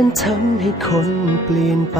นั้นทำให้คนเปลี่ยนไป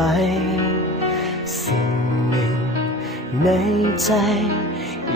สิ่งหนึ่งในใจ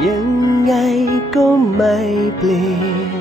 ยังไงก็ไม่เปลี่ยน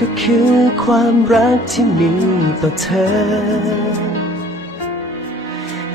ก็คือความรักที่มีต่อเธอ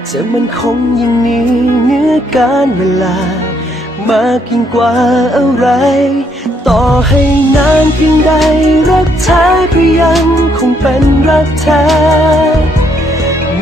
จะมันคงยังนี้เนื้อการเวลามากยิ่งกว่าอะไร ต่อให้นานเพียงใดรักแท้ก็ยังคงเป็นรักแท้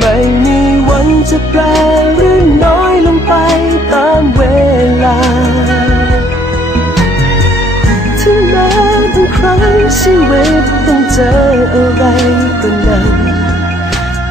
ไม่มีวันจะแปรหรือน้อยลงไปตามเวลา ถึงแม้บางครั้งชีวิตต้องเจออะไรก็นั้น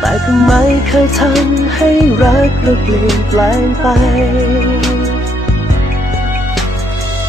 แต่ก็ไม่เคยทำให้รักเราเปลี่ยนแปลงไป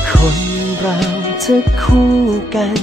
คนเราจะคู่กัน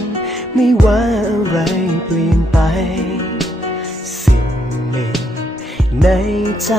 ไม่ว่าอะไรเปลี่ยนไป ในใจ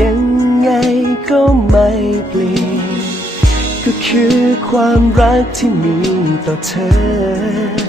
ยังไงก็ไม่เปลี่ยน ก็คือความรักที่มีต่อเธอ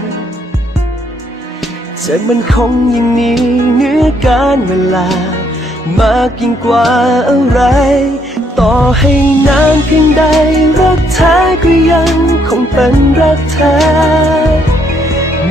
จะมันคงยังนี้เนื้อการเวลา มากยิ่งกว่าอะไร ต่อให้นานเพียงใด รักแท้ก็ยังคงเป็นรักแท้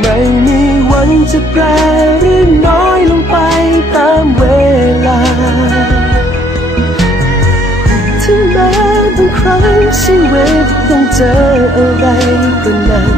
ไม่มีวันจะแปรหรือน้ ชีวิตต้องเจออะไรก็นั้น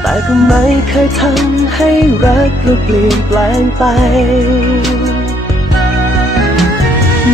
แต่ก็ไม่เคยทำให้รักเราเปลี่ยนแปลงไป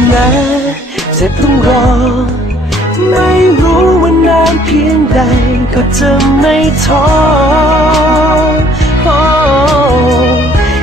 แม้จะต้องรอ ไม่รู้ว่านานเพียงใดก็จะไม่ท้อ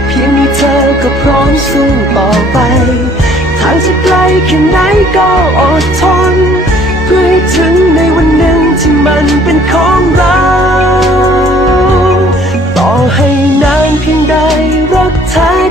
เพียงมีเธอก็พร้อมสู้ต่อไป ทางจะไกลแค่ไหนก็อดทน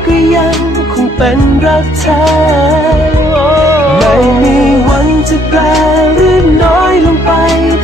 ก็ยังคงเป็นรักแท้ไม่มีวันจะแปรหรือน้อยลงไป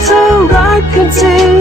ถ้ารักกันจริง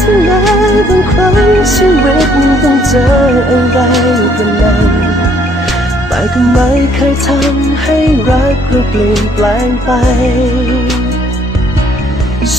ถึงแม้บางครั้งชีวิตมันต้องเจออะไรกันนั้นแต่ก็ไม่เคยทำให้รักเราเปลี่ยนแปลงไป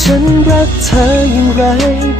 ฉันรักเธออย่างไร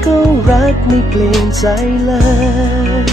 ก็รักไม่เปลี่ยนใจเลย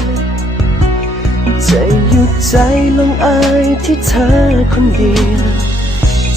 จะหยุดใจลงอายที่เธอคนเดียว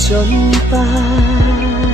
จนตาย